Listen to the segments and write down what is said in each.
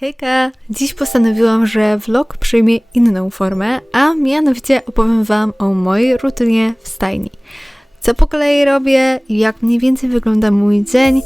Hejka! Dziś postanowiłam, że vlog przyjmie inną formę, a mianowicie opowiem Wam o mojej rutynie w stajni. Co po kolei robię, jak mniej więcej wygląda mój dzień.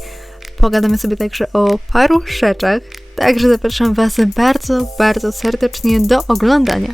Pogadamy sobie także o paru rzeczach, także zapraszam Was bardzo, bardzo serdecznie do oglądania.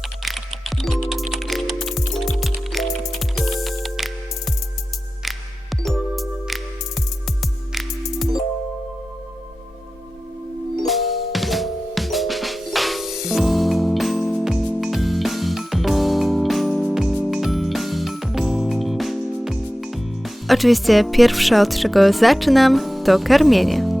Oczywiście pierwsze od czego zaczynam to karmienie.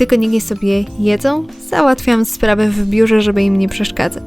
Gdy koniki sobie jedzą, załatwiam sprawy w biurze, żeby im nie przeszkadzać.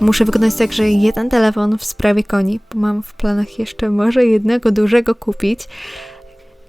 Muszę wykonać także jeden telefon w sprawie koni, bo mam w planach jeszcze może jednego dużego kupić.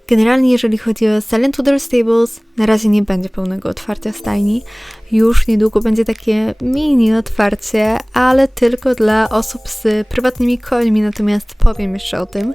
Generalnie, jeżeli chodzi o Silent Water Stables, na razie nie będzie pełnego otwarcia stajni. Już niedługo będzie takie mini otwarcie, ale tylko dla osób z prywatnymi końmi, natomiast powiem jeszcze o tym.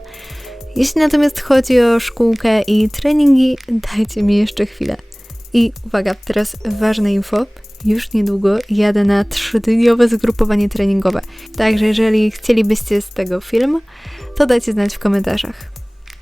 Jeśli natomiast chodzi o szkółkę i treningi, dajcie mi jeszcze chwilę. I uwaga, teraz ważne info. Już niedługo jadę na trzydniowe zgrupowanie treningowe. Także jeżeli chcielibyście z tego film, to dajcie znać w komentarzach.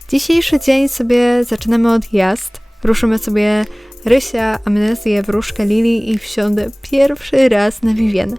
Dzisiejszy dzień sobie zaczynamy od jazd. Ruszymy sobie Rysia, Amnezję, Wróżkę Lili i wsiądę pierwszy raz na Vivien.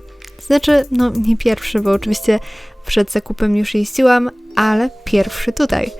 Znaczy, no nie pierwszy, bo oczywiście przed zakupem już jeździłam, ale pierwszy tutaj.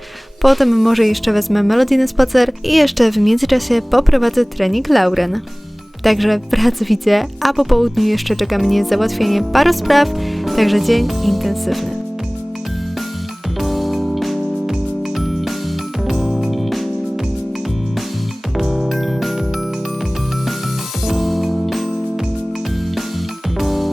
Potem może jeszcze wezmę Melody na spacer i jeszcze w międzyczasie poprowadzę trening Lauren. Także pracę widzę, a po południu jeszcze czeka mnie załatwienie paru spraw, także dzień intensywny.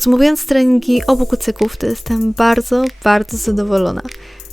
Podsumowując treningi obu kucyków, to jestem bardzo, bardzo zadowolona.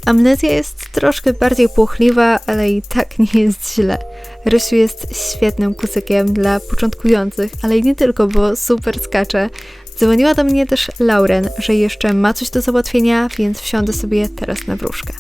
Amnezja jest troszkę bardziej płochliwa, ale i tak nie jest źle. Rysiu jest świetnym kucykiem dla początkujących, ale i nie tylko, bo super skacze. Dzwoniła do mnie też Lauren, że jeszcze ma coś do załatwienia, więc wsiądę sobie teraz na wróżkę.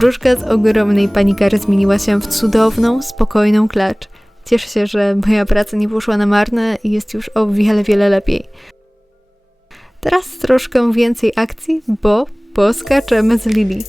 Wróżka z ogromnej panikary zmieniła się w cudowną, spokojną klacz. Cieszę się, że moja praca nie poszła na marne i jest już o wiele, wiele lepiej. Teraz troszkę więcej akcji, bo poskaczemy z Lili.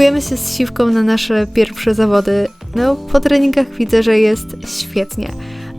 Szykujemy się z Siwką na nasze pierwsze zawody. No, po treningach widzę, że jest świetnie.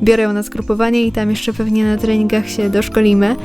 Biorę ją na zgrupowanie i tam jeszcze pewnie na treningach się doszkolimy,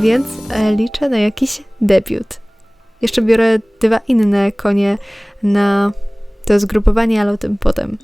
więc e, liczę na jakiś debiut. Jeszcze biorę dwa inne konie na to zgrupowanie, ale o tym potem.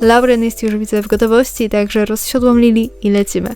Lauren jest już widzę w gotowości, także rozsiodłam Lili i lecimy.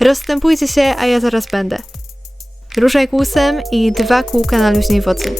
Rozstępujcie się, a ja zaraz będę. Ruszaj kłusem i dwa kółka na luźnej wocy.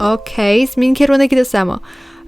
Okej, zmień kierunek i to samo.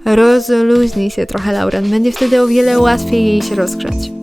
Rozluźnij się trochę, Lauren. Będzie wtedy o wiele łatwiej jej się rozgrzać.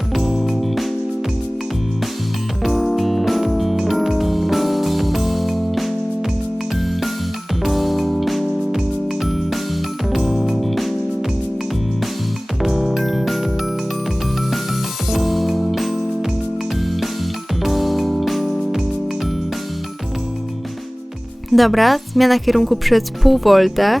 Dobra, zmiana kierunku przez pół volta.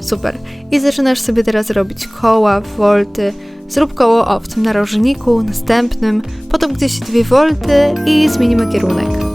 Super. I zaczynasz sobie teraz robić koła, volty. Zrób koło o w tym narożniku, następnym, potem gdzieś dwie volty i zmienimy kierunek.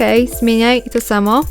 Okej, zmieniaj i to samo.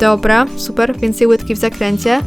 Dobra, super, więcej łydki w zakręcie.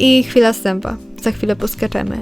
I chwila stępa. Za chwilę poskaczemy.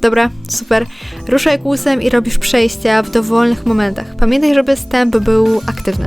Dobra, super. Ruszaj kłusem i robisz przejścia w dowolnych momentach. Pamiętaj, żeby stęp był aktywny.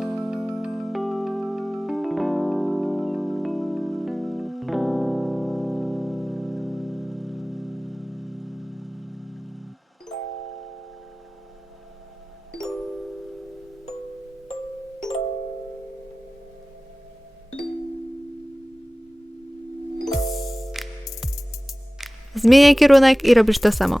Zmieniaj kierunek i robisz to samo.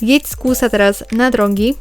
Jedź z kłusa teraz na drogi.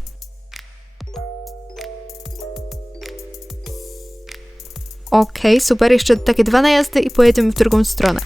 Ok, super, jeszcze takie dwa najazdy i pojedziemy w drugą stronę.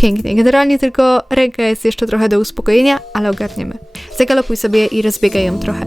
Pięknie. Generalnie tylko ręka jest jeszcze trochę do uspokojenia, ale ogarniemy. Zagalopuj sobie i rozbiegaj ją trochę.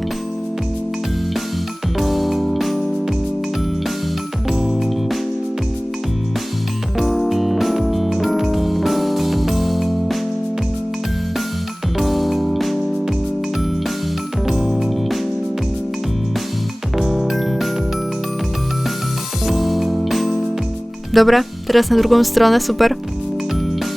Dobra, teraz na drugą stronę, super.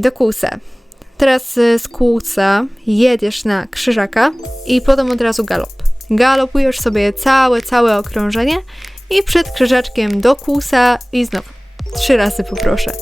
Do kółsa. Teraz y, z kółsa jedziesz na krzyżaka i potem od razu galop. Galopujesz sobie całe, całe okrążenie i przed krzyżaczkiem do kółsa i znowu. Trzy razy poproszę.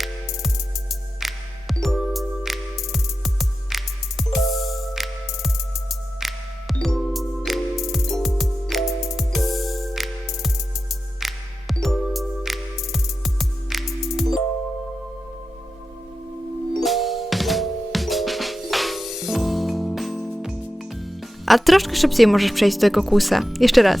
A troszkę szybciej możesz przejść do kółsa. Jeszcze raz.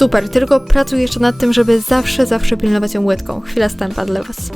Super, tylko pracuj jeszcze nad tym, żeby zawsze, zawsze pilnować ją łydką. Chwila stępa dla Was.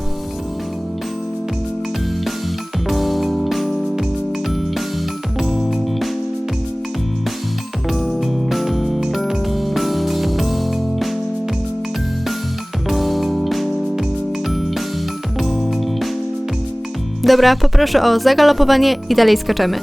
Dobra, poproszę o zagalopowanie i dalej skaczemy.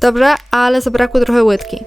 Dobrze, ale zabrakło trochę łydki.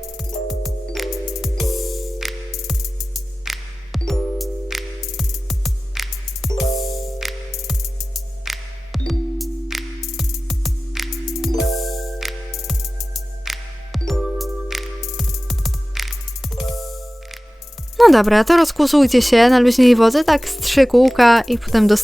No dobra, to rozkusujcie się na luźnej wodzy, tak z trzy kółka i potem do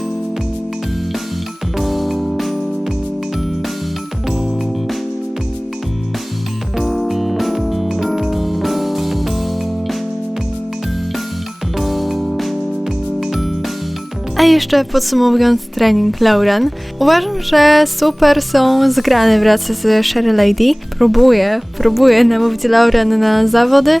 jeszcze podsumowując trening Lauren, uważam, że super są zgrane wraz z Sherry Lady. Próbuję, próbuję namówić Lauren na zawody,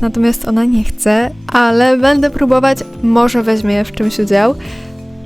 natomiast ona nie chce, ale będę próbować, może weźmie w czymś udział.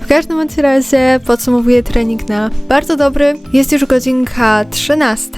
W każdym razie podsumowuję trening na bardzo dobry. Jest już godzinka 13.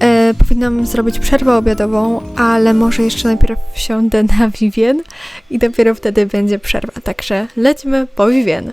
E, powinnam zrobić przerwę obiadową, ale może jeszcze najpierw wsiądę na Vivien i dopiero wtedy będzie przerwa. Także lecimy po Vivien.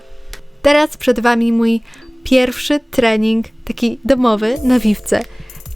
Teraz przed Wami mój pierwszy trening, taki domowy na Wiwce.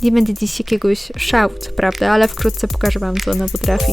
Nie będzie dziś jakiegoś szału, co prawda, ale wkrótce pokażę Wam, co ona potrafi.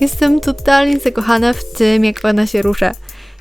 Jestem totalnie zakochana w tym, jak ona się rusza.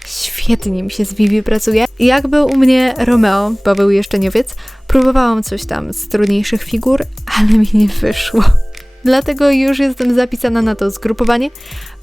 Świetnie mi się z Vivi pracuje. Jak był u mnie Romeo, bo był jeszcze niewiec, próbowałam coś tam z trudniejszych figur, ale mi nie wyszło. Dlatego już jestem zapisana na to zgrupowanie.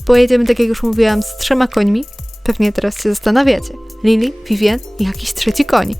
Pojedziemy, tak jak już mówiłam, z trzema końmi. Pewnie teraz się zastanawiacie. Lily, Vivien i jakiś trzeci koń.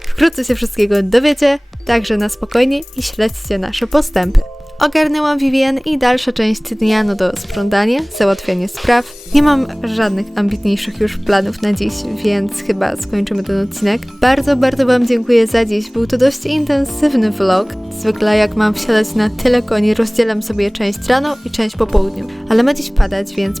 Wkrótce się wszystkiego dowiecie, także na spokojnie i śledźcie nasze postępy. Ogarnęłam Vivien i dalsza część dnia no to sprzątanie, załatwianie spraw. Nie mam żadnych ambitniejszych już planów na dziś, więc chyba skończymy ten odcinek. Bardzo, bardzo Wam dziękuję za dziś. Był to dość intensywny vlog. Zwykle jak mam wsiadać na tyle koni, rozdzielam sobie część rano i część po południu. Ale ma dziś padać, więc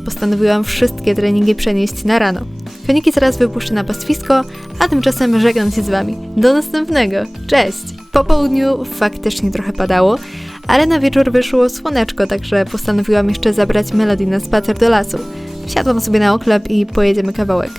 postanowiłam wszystkie treningi przenieść na rano. Koniki zaraz wypuszczę na pastwisko, a tymczasem żegnam się z Wami. Do następnego. Cześć! Po południu faktycznie trochę padało, ale na wieczór wyszło słoneczko, także postanowiłam jeszcze zabrać Melody na spacer do lasu. Wsiadłam sobie na oklep i pojedziemy kawałek.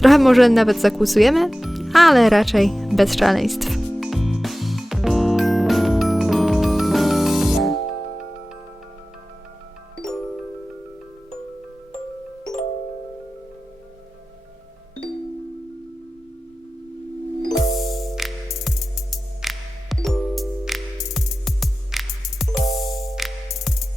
Trochę może nawet zakłusujemy, ale raczej bez szaleństw.